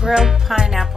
grilled pineapple.